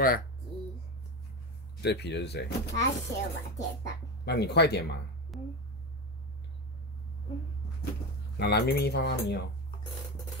过来，最皮的是谁？他写我贴的。那你快点嘛。拿来咪咪发发咪哦。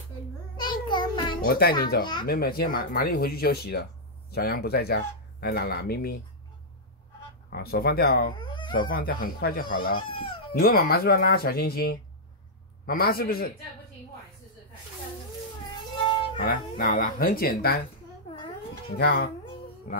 那个玛丽，我带你走，没有没有，今天玛玛丽回去休息了，小羊不在家。来拿拿咪咪，好，手放掉哦，手放掉，很快就好了。你问妈妈是不是要拉小星星？妈妈是不是？再不听话，你试试看。好了，拿了，很简单。你看啊、哦，啦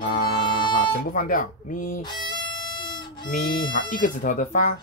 啊，好，全部放掉，咪咪，好，一个指头的发，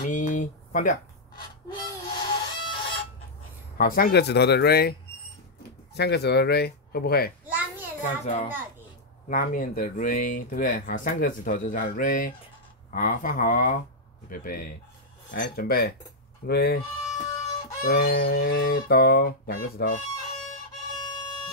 咪放掉，好，三个指头的瑞，三个指头的瑞，会不会？拉面拉到底。拉面的瑞，对不对？好，三个指头就叫瑞，好，放好哦，预备备，来准备，瑞瑞哆，两个指头，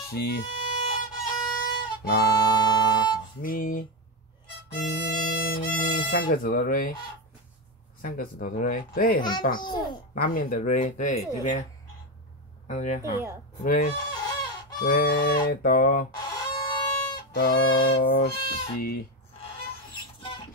西拉咪咪咪，三个指头的瑞，三个指头的瑞，对，很棒，拉面的瑞，对，这边，看这边，好，瑞瑞哆。哆西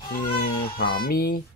西好咪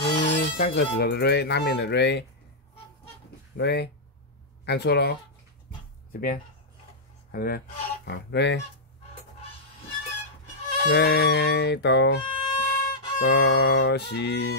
咪三个指头的瑞，拉面的瑞瑞，按错喽，这边，看这边，好瑞瑞哆哆西，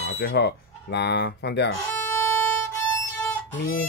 好最后拉放掉咪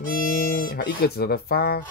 咪，好一个指头的发。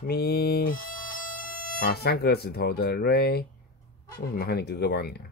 咪，好，三个指头的瑞，为什么喊你哥哥帮你啊？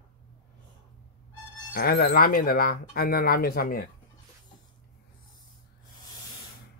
按在拉面的拉，按在拉面上面。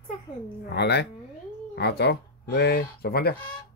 这很难。好来好，走，来，手放掉，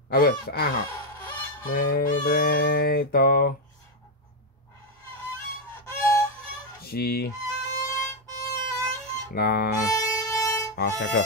啊，不是按好，来来哆，西，拉，好，下课。